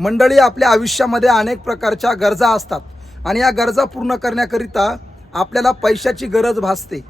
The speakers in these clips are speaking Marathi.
मंडळी आपल्या आयुष्यामध्ये अनेक प्रकारच्या गरजा असतात. आणि या गरजा पूर्ण करण्याकरिता आपल्याला पैशाची गरज भासते.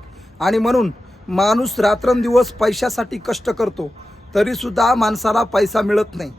आणि म्हणून माणूस रात्रंदिवस पैशासाठी कष्ट करतो तरीसुद्धा माणसाला पैसा मिळत नाही.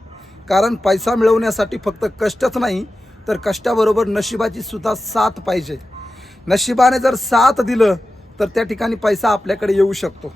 कारण पैसा मिळवण्यासाठी फक्त कष्टच नाही तर कष्टाबरोबर नशिबाची सुद्धा साथ पाहिजे. नशिबाने जर साथ दिलं तर त्या ठिकाणी पैसा आपल्याकडे येऊ शकतो.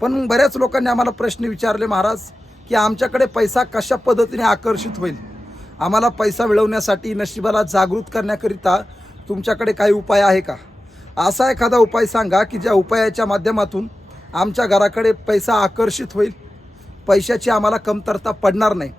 पण बऱ्याच लोकांनी आम्हाला प्रश्न विचारले महाराज की आमच्याकडे पैसा कशा पद्धतीने आकर्षित होईल? आम्हाला पैसा मिळवण्यासाठी नशिबाला जागृत करण्याकरिता तुमच्याकडे काही उपाय आहे का? असा एखादा उपाय सांगा की ज्या उपायाच्या माध्यमातून आमच्या घराकडे पैसा आकर्षित होईल पैशाची आम्हाला कमतरता पडणार नाही.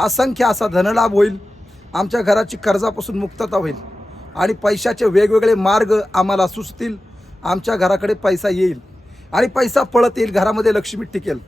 असंख्य असा धनलाभ होईल आमच्या घराची कर्जापासून मुक्तता होईल आणि पैशाचे वेगवेगळे मार्ग आम्हाला सुचतील आमच्या घराकडे पैसा येईल आणि पैसा पळत येईल घरामध्ये लक्ष्मी टिकेल.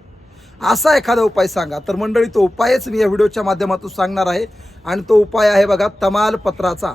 असा एखादा उपाय सांगा. तर मंडळी तो उपायच मी या व्हिडिओच्या माध्यमातून सांगणार आहे. आणि तो उपाय आहे बघा तमालपत्राचा.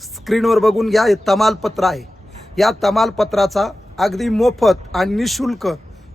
स्क्रीनवर बघून घ्या हे तमालपत्र आहे. या तमालपत्राचा अगदी मोफत आणि निशुल्क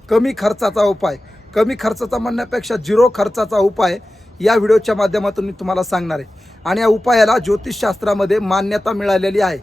कमी खर्चाचा उपाय कमी खर्चाचा म्हणण्यापेक्षा झिरो खर्चाचा उपाय या व्हिडिओच्या माध्यमातून मी तुम्हाला सांगणार आहे. आणि या उपायाला ज्योतिषशास्त्रामध्ये मान्यता मिळालेली आहे.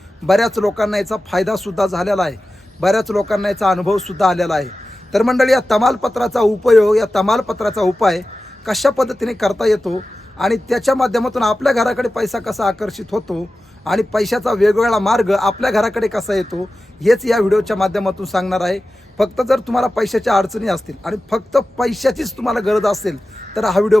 बऱ्याच लोकांना याचा फायदासुद्धा झालेला आहे. बऱ्याच लोकांना याचा अनुभवसुद्धा आलेला आहे. तर मंडळी या तमालपत्राचा उपयोग या तमालपत्राचा उपाय कशा पद्धतीने करता येतो आणि त्याच्या माध्यमातून आपल्या घराकडे पैसा कसा आकर्षित होतो आणि पैशाचा वेगवेगळा मार्ग आपल्या घराकडे कसा येतो हेच या व्हिडिओच्या माध्यमातून सांगणार आहे. फक्त जर तुम्हाला पैशाच्या अडचणी असतील आणि फक्त पैशाचीच तुम्हाला गरज असेल तर हा व्हिडिओ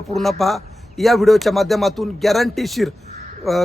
पूर्ण पहा. या व्हिडिओच्या माध्यमातून गॅरंटीशीर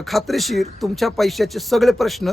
खात्रीशीर तुमच्या पैशाचे सगळे प्रश्न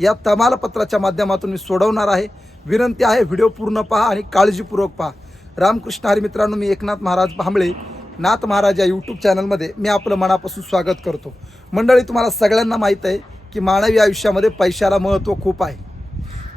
या तमालपत्राच्या माध्यमातून मी सोडवणार आहे. विनंती आहे व्हिडिओ पूर्ण पहा आणि काळजीपूर्वक पहा. रामकृष्ण हरी मित्रांनो मी एकनाथ महाराज भांबळे नाथ महाराज या यूट्यूब चॅनलमध्ये मी आपलं मनापासून स्वागत करतो. मंडळी तुम्हाला सगळ्यांना माहीत आहे की मानवी आयुष्यामध्ये पैशाला महत्त्व खूप आहे.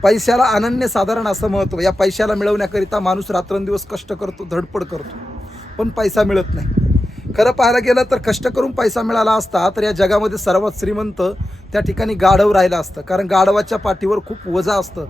पैशाला अनन्यसाधारण असं महत्त्व या पैशाला मिळवण्याकरिता माणूस रात्रंदिवस कष्ट करतो धडपड करतो. पण पैसा मिळत नाही. खरं पाहायला गेलं तर कष्ट करून पैसा मिळाला असता तर या जगामध्ये सर्वात श्रीमंत त्या ठिकाणी गाढव राहिलं असतं. कारण गाढवाच्या पाठीवर खूप वजा असतं.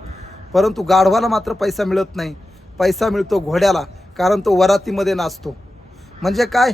परंतु गाढवाला मात्र पैसा मिळत नाही. पैसा मिळतो घोड्याला कारण तो वरातीमध्ये नाचतो. म्हणजे काय?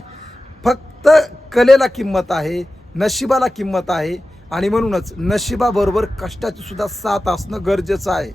फक्त कलेला किंमत आहे नशिबाला किंमत आहे आणि म्हणूनच नशिबाबरोबर कष्टाची सुद्धा साथ असणं गरजेचं आहे.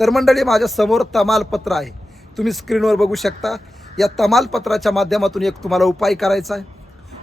तर मंडळी माझ्यासमोर तमालपत्र आहे. तुम्ही स्क्रीनवर बघू शकता. या तमालपत्राच्या माध्यमातून एक तुम्हाला उपाय करायचा आहे.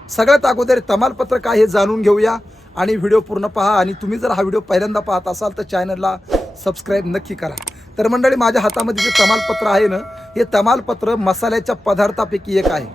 सगळ्यात अगोदर तमालपत्र काय हे जाणून घेऊया आणि व्हिडिओ पूर्ण पहा. आणि तुम्ही जर हा व्हिडिओ पहिल्यांदा पाहत असाल तर चॅनलला सबस्क्राईब नक्की करा. तर मंडळी माझ्या हातामध्ये जे तमालपत्र आहे ना हे तमालपत्र मसाल्याच्या पदार्थापैकी एक आहे.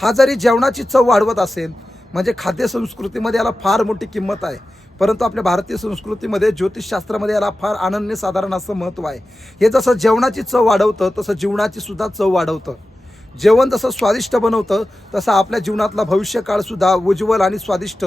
हा जरी जेवणाची चव वाढवत असेल म्हणजे खाद्यसंस्कृतीमध्ये याला फार मोठी किंमत आहे. परंतु आपल्या भारतीय संस्कृतीमध्ये ज्योतिषशास्त्रामध्ये याला फार अनन्यसाधारण असं महत्त्व आहे. हे जसं जेवणाची चव वाढवतं तसं जीवनाची सुद्धा चव वाढवतं. जेवण जसं स्वादिष्ट बनवतं तसं आपल्या जीवनातला भविष्यकाळसुद्धा उज्ज्वल आणि स्वादिष्ट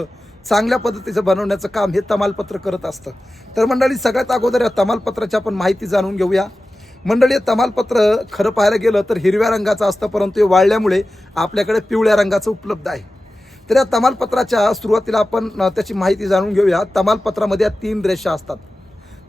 चांगल्या पद्धतीचं बनवण्याचं काम हे तमालपत्र करत असतं. तर मंडळी सगळ्यात अगोदर या तमालपत्राची आपण माहिती जाणून घेऊया. मंडळी हे तमालपत्र खरं पाहायला गेलं तर हिरव्या रंगाचं असतं परंतु हे वाळल्यामुळे आपल्याकडे पिवळ्या रंगाचं उपलब्ध आहे. तर या तमालपत्राच्या सुरुवातीला आपण त्याची माहिती जाणून घेऊया. तमालपत्रामध्ये या तीन रेषा असतात.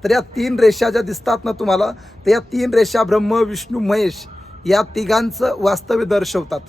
तर या तीन रेषा ज्या दिसतात ना तुम्हाला तर या तीन रेषा ब्रह्म विष्णू महेश या तिघांचं वास्तव्य दर्शवतात.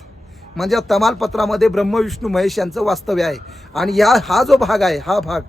म्हणजे तमालपत्रामध्ये ब्रह्मविष्णू महेश यांचं वास्तव्य आहे. आणि या हा जो भाग आहे हा भाग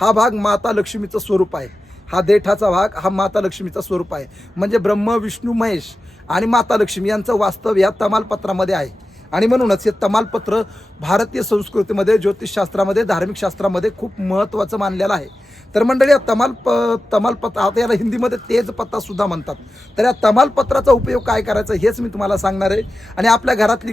हा भाग माता लक्ष्मीचं स्वरूप आहे. हा देठाचा भाग हा माता लक्ष्मीचा स्वरूप आहे. म्हणजे ब्रह्म विष्णू महेश आणि माता लक्ष्मी यांचं वास्तव्य या तमालपत्रामध्ये आहे. आणि म्हणूनच हे तमालपत्र भारतीय संस्कृतीमध्ये ज्योतिषशास्त्रामध्ये धार्मिक शास्त्रामध्ये खूप महत्त्वाचं मानलेलं आहे. तर मंडळी या तमाल प तमालपत्र आता याला हिंदीमध्ये तेजपत्तासुद्धा सुद्धा म्हणतात. तर या तमालपत्राचा उपयोग काय करायचा हेच मी तुम्हाला सांगणार आहे. आणि आपल्या घरातली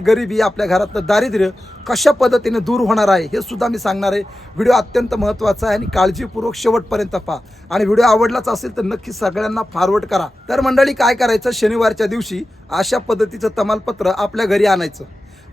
गरिबी आपल्या घरातलं दारिद्र्य कशा पद्धतीने दूर होणार आहे हे सुद्धा मी सांगणार आहे. व्हिडिओ अत्यंत महत्त्वाचा आहे आणि काळजीपूर्वक शेवटपर्यंत पहा. आणि व्हिडिओ आवडलाच असेल तर नक्की सगळ्यांना फॉरवर्ड करा. तर मंडळी काय करायचं? शनिवारच्या दिवशी अशा पद्धतीचं तमालपत्र आपल्या घरी आणायचं.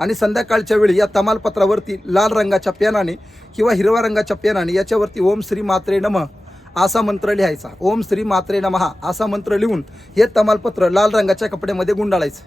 आणि संध्याकाळच्या वेळी या तमालपत्रावरती लाल रंगाच्या पेनाने किंवा हिरव्या रंगाच्या पेनाने याच्यावरती ओम श्री मात्रे नमः असा मंत्र लिहायचा. ओम श्री मात्रे नमहा असा मंत्र लिहून हे तमालपत्र लाल रंगाच्या कपड्यामध्ये गुंडाळायचं.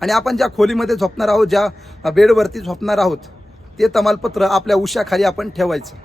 आणि आपण ज्या खोलीमध्ये झोपणार आहोत ज्या बेडवरती झोपणार आहोत ते तमालपत्र आपल्या उशाखाली आपण ठेवायचं.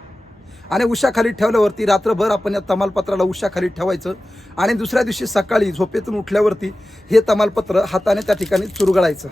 आणि उशाखाली ठेवल्यावरती रात्रभर आपण या तमालपत्राला उशाखाली ठेवायचं. आणि दुसऱ्या दिवशी सकाळी झोपेतून उठल्यावरती हे तमालपत्र हाताने त्या ठिकाणी चुरगळायचं.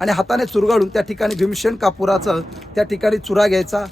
आणि हाताने चुरगाळून त्या ठिकाणी भीमसेन कापुराचं त्या ठिकाणी चुरा घ्यायचा.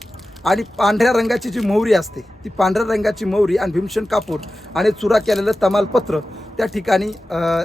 आणि पांढऱ्या रंगाची जी मोहरी असते ती पांढऱ्या रंगाची मोहरी आणि भीमसेन कापूर आणि चुरा केलेलं तमालपत्र त्या ठिकाणी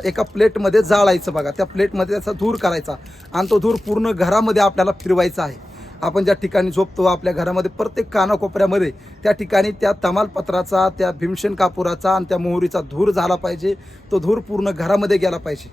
एका प्लेटमध्ये जाळायचं बघा. त्या प्लेटमध्ये त्याचा धूर करायचा आणि तो धूर पूर्ण घरामध्ये आपल्याला फिरवायचा आहे. आपण ज्या ठिकाणी झोपतो आपल्या घरामध्ये प्रत्येक कानाकोपऱ्यामध्ये त्या ठिकाणी त्या तमालपत्राचा त्या भीमसेन कापुराचा आणि त्या मोहरीचा धूर झाला पाहिजे. तो धूर पूर्ण घरामध्ये गेला पाहिजे.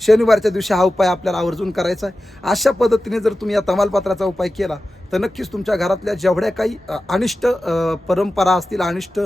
शनिवारच्या दिवशी हा उपाय आपल्याला आवर्जून करायचा आहे. अशा पद्धतीने जर तुम्ही या तमालपत्राचा उपाय केला तर नक्कीच तुमच्या घरातल्या जेवढ्या काही अनिष्ट परंपरा असतील अनिष्ट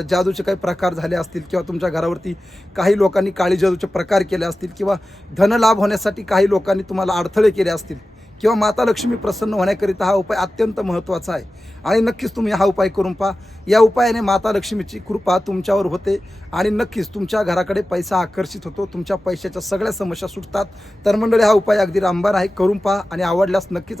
जादूचे काही प्रकार झाले असतील किंवा तुमच्या घरावरती काही लोकांनी काळी जादूचे प्रकार केले असतील किंवा धनलाभ होण्यासाठी काही लोकांनी तुम्हाला अडथळे केले असतील किंवा माता लक्ष्मी प्रसन्न होण्याकरिता हा उपाय अत्यंत महत्त्वाचा आहे. आणि नक्कीच तुम्ही हा उपाय करून पहा. या उपायाने माता लक्ष्मीची कृपा तुमच्यावर होते आणि नक्कीच तुमच्या घराकडे पैसा आकर्षित होतो. तुमच्या पैशाच्या सगळ्या समस्या सुटतात. तर मंडळी हा उपाय अगदी रामबाण आहे. करून पहा आणि आवडल्यास नक्कीच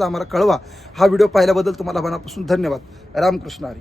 आम्हाला कळवा. हा व्हिडिओ पाहिल्याबद्दल तुम्हाला मनापासून धन्यवाद. रामकृष्ण हरी.